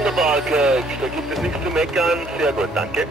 Wunderbar, Kirk. Da gibt es nichts zu meckern. Sehr gut, danke.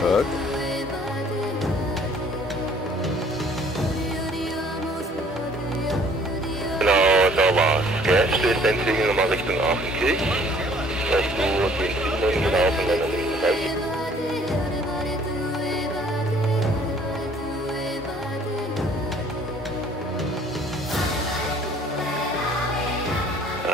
Kirk. Genau, da war's. Gell? Stehst deswegen nochmal Richtung Aachenkirch.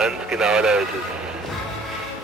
Ganz genau, da ist es.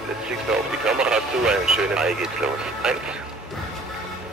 Jetzt fliegst du auf die Kamera zu, eine schöne Reihe geht's los. Eins,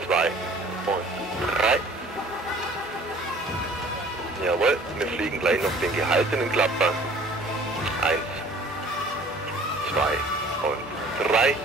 zwei und drei. Jawohl, wir fliegen gleich noch den gehaltenen Klapper. Eins, zwei und drei.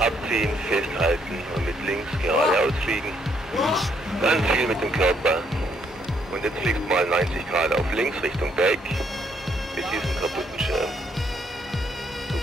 Abziehen, festhalten und mit links geradeaus fliegen. Ganz viel mit dem Körper. Und jetzt fliegst mal 90 Grad auf links Richtung Berg mit diesem kaputten Schirm.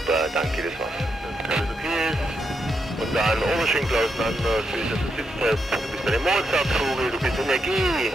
Super, danke, das war's. Wenn alles okay ist. Und dann Oberschenkel auseinander, Füße auf dem Sitzplatz. Du bist eine Mozartvogel, du bist Energie.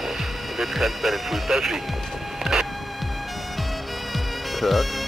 Und jetzt kannst du deinen Fußball fliegen. Kirk.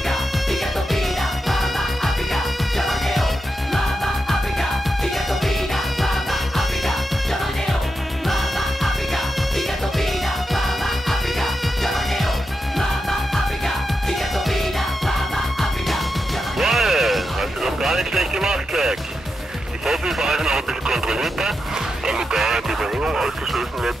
Die Vorfühlphase noch ein bisschen kontrollierter, damit da die Bewegung ausgeschlossen wird.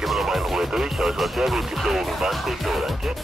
Gehen wir nochmal in Ruhe durch, aber es war sehr gut geflogen. Passt gut so, danke.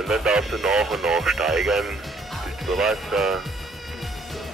Und dann darfst du nach und nach steigern, bis über Wasser,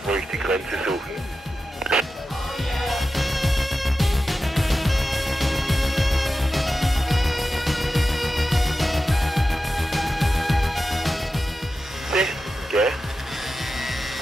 ruhig die Grenze suchen.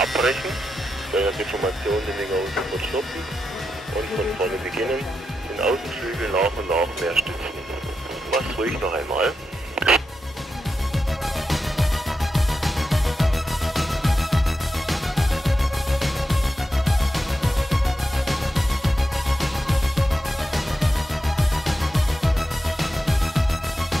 Abbrechen, bei der Deformation den Dinger sofort stoppen und von vorne beginnen, den Außenflügel nach und nach mehr stützen. Mach's ruhig noch einmal.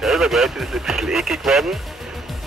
Selber gell, ist es ein bisschen eklig geworden.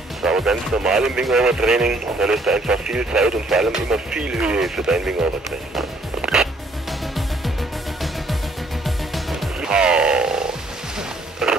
Das ist aber ganz normal im Wingover-Training. Da lässt du einfach viel Zeit und vor allem immer viel Höhe für dein Wingover-Training.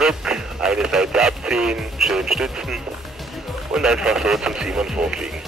Rück, eine Seite abziehen, schön stützen und einfach so zum Simon vorfliegen.